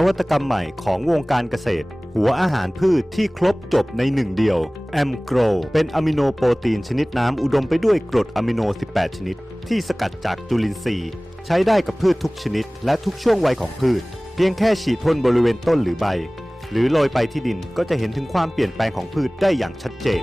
นวัตกรรมใหม่ของวงการเกษตร หัวอาหารพืชที่ครบจบในหนึ่งเดียวแอมโกรเป็นอะมิโนโปรตีนชนิดน้ำอุดมไปด้วยกรดอะมิโน 18 ชนิด ที่สกัดจากจุลินทรีย์ ใช้ได้กับพืชทุกชนิด และทุกช่วงวัยของพืช เพียงแค่ฉีดพ่นบริเวณต้นหรือใบ หรือโรยไปที่ดินก็จะเห็นถึงความเปลี่ยนแปลงของพืชได้อย่างชัดเจน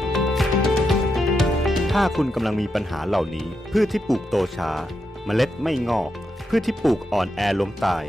ถ้าคุณกำลังมีปัญหาเหล่านี้ พืชที่ปลูกโตช้า เมล็ดไม่งอก พืชที่ปลูกอ่อนแอล้มตาย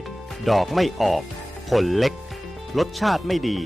ดอกไม่ออก ผลเล็ก รสชาติไม่ดี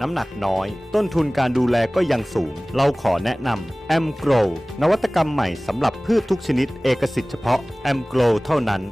น้ำหนักน้อย ต้นทุนการดูแลก็ยังสูง เราขอแนะนำ a m g r o w นวัตกรรมใหม่สำหรับพืชทุกชนิดเอกสิทธิ์เฉพาะ a m g r o w เท่านั้น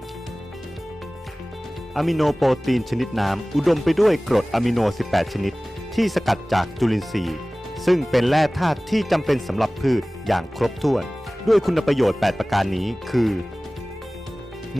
อะมิโนโปรตีนชนิดน้ำ อุดมไปด้วยกรดอะมิโน 18 ชนิด ที่สกัดจากจุลินทรีย์ ซึ่งเป็นแร่ธาตุที่จำเป็นสำหรับพืชอย่างครบถ้วน ด้วยคุณประโยชน์ 8 ประการนี้คือ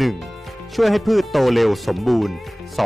1. ช่วยให้พืชโตเร็วสมบูรณ์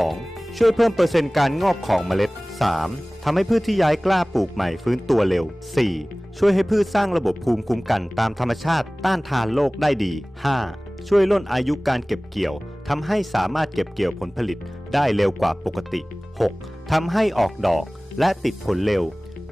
2. ช่วยเพิ่มเปอร์เซ็นต์การงอกของเมล็ด 3. ทำให้พืชที่ย้ายกล้าปลูกใหม่ฟื้นตัวเร็ว 4. ช่วยให้พืชสร้างระบบภูมิคุ้มกันตามธรรมชาติต้านทานโรคได้ดี 5. ช่วยล่นอายุการเก็บเกี่ยวทำให้สามารถเก็บเกี่ยวผลผลิตได้เร็วกว่าปกติ 6. ทำให้ออกดอกและติดผลเร็ว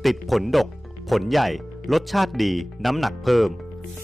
ติดผลดก ผลใหญ่ รสชาติดี น้ำหนักเพิ่ม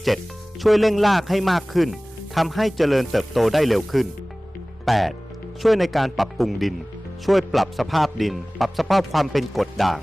7. ช่วยเร่งรากให้มากขึ้นทำให้เจริญเติบโตได้เร็วขึ้น 8. ช่วยในการปรับปรุงดิน ช่วยปรับสภาพดิน ปรับสภาพความเป็นกรดด่าง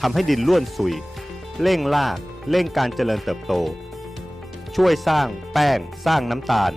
ทำให้ดินร่วนสุย เร่งราก เร่งการเจริญเติบโต ช่วยสร้างแป้ง สร้างน้ำตาล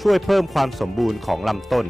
ช่วยเพิ่มความสมบูรณ์ของลำต้น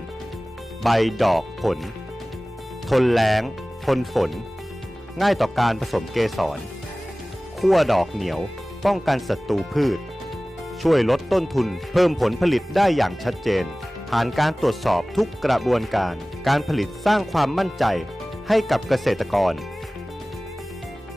ใบดอกผล ทนแล้ง ทนฝน ง่ายต่อการผสมเกสรขั้วดอกเหนียว ป้องกันศัตรูพืช ช่วยลดต้นทุนเพิ่มผลผลิตได้อย่างชัดเจน ผ่านการตรวจสอบทุกกระบวนการ การผลิตสร้างความมั่นใจให้กับเกษตรกร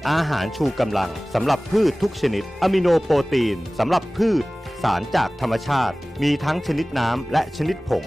อาหารชูกำลังสำหรับพืชทุกชนิด อะมิโนโปรตีนสำหรับพืช สารจากธรรมชาติ มีทั้งชนิดน้ำและชนิดผง